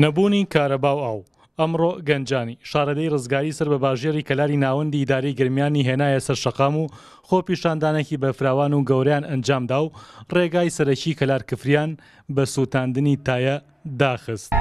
نەبوونی کارەبا و ئاو ئەمڕۆ گەنجانی شارەدێی ڕزگاری سەر بە باژێڕی کەلاری ناوەندی ئیدارەی گەرمیانی هێنایە سەر شەقام و خۆپیشاندانێکی بەرفراوان و گەورەیان ئەنجامدا و ڕێگای سەرەکی کەلار کفریان بە سووتاندنی تایە داخست.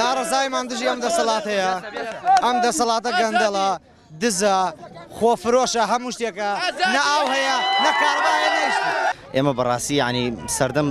ناڕزایمان دژی ئەم دەسەڵات هەیە ئەم دەسەڵاتە گەندەڵە دزە، خۆفرۆشە، هەموو شتێکە، نە ئاو هەیە، نە کارەبا هەیە، نە ئیش. ئێمە بەڕاستی یەعنی سەردەم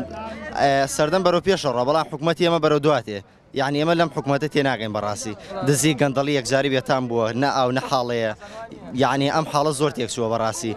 سەردەم بەرەو پێشەڕۆ بەڵام حکومەتی ئێمە بەرەو دواتێ یەعنی ئێمە لەم حکومەتە تێناگەین بەڕاستی دزی گەندەڵی یەکجاری بێتام بووە نە ئاو نە حاڵەیە یەعنی ئەم حاڵە زۆر تێکچووە بەڕاستی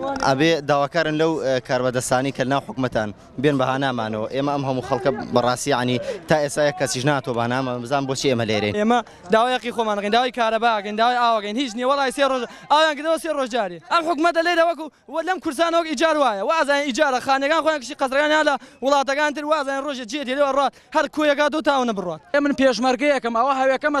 ئەبێ داواکارن لەو کاربەدەستانی کە لەناو حکومەتان بێن بە هانامانەوە ئێمە ئەم هەموو خەڵکە بەڕاستی یەعنی تا ئێستا یەک کەسیش نەهاتووە بە هانامان من بزانم بۆچی ئێمە لێرەین. ئێمە داوای هەقی خۆمان دەکەین داوای کارەبا ئەکەین داوای ئاو ئەکەین هیچ نیە وەڵاهی سێ ڕۆژە ئاویان کردەوە سێ ڕۆژ جارێ ئەم حکومەتە لێرە وەکو وە لەم کوردستانە وەک ئیجار وایە وازانین ئیجارە خانیەکان خۆیان کشی قەسرەکانیان لە وڵاتەکان تر وازانین ڕۆژێ جێ دێ لێ ئەڕوات هەر کۆیەک هاتەوە تا ئەونە بڕوات. ئێ من پێشمەرگەیەکم ئەوە هەوێکەمە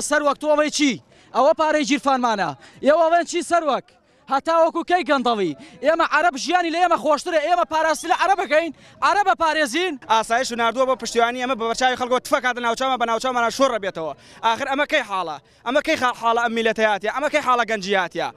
سەروەک تۆڵەی چی ئەوە پارەی گیرفانمانە ئێوە ئەڵێن چی سەروەک هەتاوەکو کەی گەندەڵی؟ ئێمە عەرەب ژیانی لە ئێمە خۆشترە، ئێمە پاراستن لە عەرەب ئەکەین، عەرەب ئەپارێزین. ئاسایش ناردووە بۆ پشتیوانی ئەمە بەبەرچاوی خەڵکەوە تفەک هاتە ناوچاومان بەناوچاومانا شۆڕ ئەبێتەوە ئاخر ئەمە کەی حاڵە ئەمە کەی خاڵ حاڵە ئەم میلەتە هاتیە ئەمە کەی حاڵە گەنجی هاتیە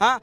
ها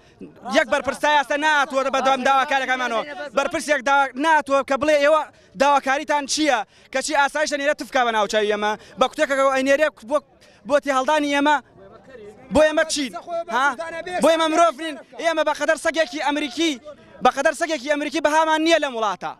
یەک بەرپرس تا ئێستا ناتووە بەدوام داواکارەکانمانەوە بەرپرسێک دا ناتووە کە بڵێ ئێوە داواکاریتان چییە کەچی ئاسایشە نێرە تفکا بە ناوچوی ئەمە بە کوتێکەکە ئەینێرێک بۆ بۆ تێهەڵدانی ئێمە بۆ ئێمە چین ها بۆ ئێمە مرۆڤ نین ئێمە بەقەدەر سەگێکی ئەمریکی بەقەدەر سەگێکی ئەمریکی بەهامان نییە لەم وڵاتە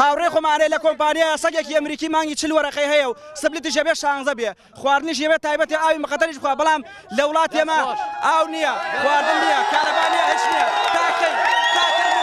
هاوڕێ خۆمانێ لە کۆمپانیا سەگێکی ئەمریکی مانگی چل وەرەقەی هەیە و سبلتی ژەبێ شانزە بێ خواردنیش یەوێت تایبەتی ئاوی مەقەدەریش بخوا بەڵام لە وڵات ئێمە ئاو نییە خواردن نییە کارەبا نییە هیچ نییە تاکەی تاکەی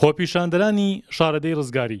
خۆپیشاندەرانی شارەدەی ڕزگاری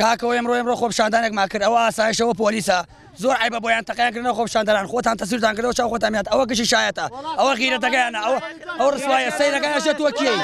کاکە وەی ئەمڕۆ ئەمڕۆ خۆپشاندانێکمان کرد ئەوە ئاسایشەوە پۆلیسە زۆر عیبە بۆیان تەقیان کردنە خۆپشاندەران خۆتان تەسویرتان کردەوە چاو خۆتان میات ئەوە گشی شایەتە ئەوە غیرە دەگەیانە ئەوە ئەو ڕسوایە سەیرەکە ئەشێت وە کێی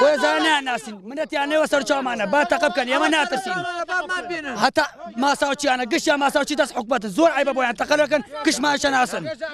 خۆێزانیان ناسین منەتیان نێوە سەر چاومانە با تەقە بکەن ئێمە ناتەسین هەتا ماساوچیانە گشتیان ماساوچی دەست حکومەت زۆر عیبە بۆیان تەقەلەکەن کشماشە ناسن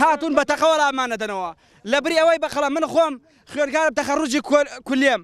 هاتوون بە تەقە وەڵاممان ئەدەنەوە لە بری ئەوەی بە قەڵەم من خۆم خوێندکارم تەخەڕوجی کولیەم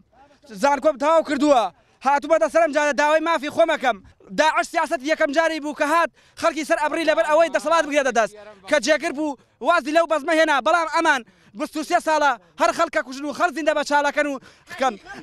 زانکۆم تەواو کردووە هاتوومەتە سەر ئەم جادە داوای مافی خۆم ئەکەم داعش سیاسەتی یەکەم جاری بوو کە هات خەڵکی سەر ئەبڕی لەبەر ئەوەی دەسەڵات بگرێتە دەست کە جێگر بوو وازی لەو بەزمە هێنا بەڵام ئەمان بیست و سێ ساڵە هەر خەڵک ئەکوژن و خەڵک زیندە بە چاڵەکەن و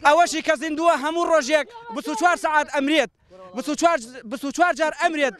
ئەوەشی کە زیندووە هەموو ڕۆژێک بیست و چوار سەعات ئەمرێت بیست و چوار بیست و چوار جار ئەمرێت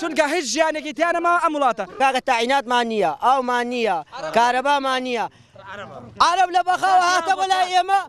چونکە هیچ ژیانێکی تیا نەماوە ئەم وڵاتە. کاکە تەعیناتمان نییە ئاومان نییە کارەبامان نییە عەرەب لە بەخاوە هاتە بۆ لای ئێمە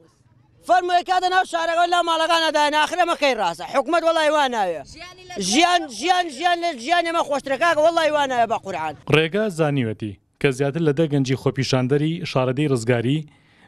فەرمووی کاتە ناو شارەکە لا ماڵەکانە دایە ئاخر ئەمە کەی ڕاستە حکومەت وەڵای وا ناوێ ژیان ژیان ژیان ژیان لە ژیان ئێمە خۆشترە کاکە وەڵای وا ناوێ بە قورعان. ڕێگا زانیوەتی کە زیاتر لە دە گەنجی خۆپیشاندەری شارەدێی ڕزگاری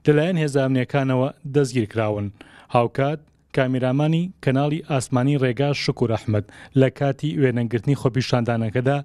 لەلایەن هێزە ئەمنییەکانەوە دەستگیرکراون، هاوکات کامێرامانی کەناڵی ئاسمانی ڕێگا شکور ئەحمەد لە کاتی وێنەگرتنی خۆپیشاندانەکەدا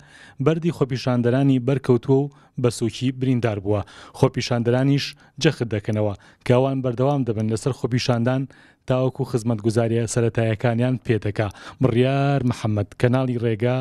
بەردی خۆپیشاندەرانی بەرکەوتووە و بە سووکی بریندار بووە، خۆپیشاندەرانیش جەخت دەکەنەوە کە ئەوان بەردەوام دەبن لەسەر خۆپیشاندان تاوەکو خزمەتگوزارییە سەرەتایەکانیان پێدەگا. بڕیار محەمەد، کەناڵی ڕێگا،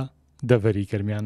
دەڤەری گەرمیان.